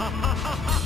Ha ha ha ha!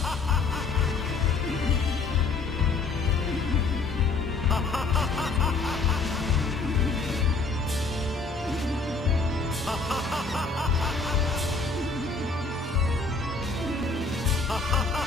ハハハ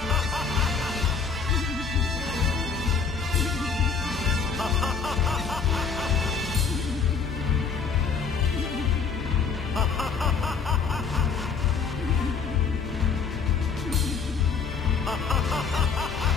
ハ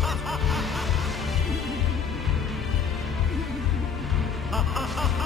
Ha ha ha!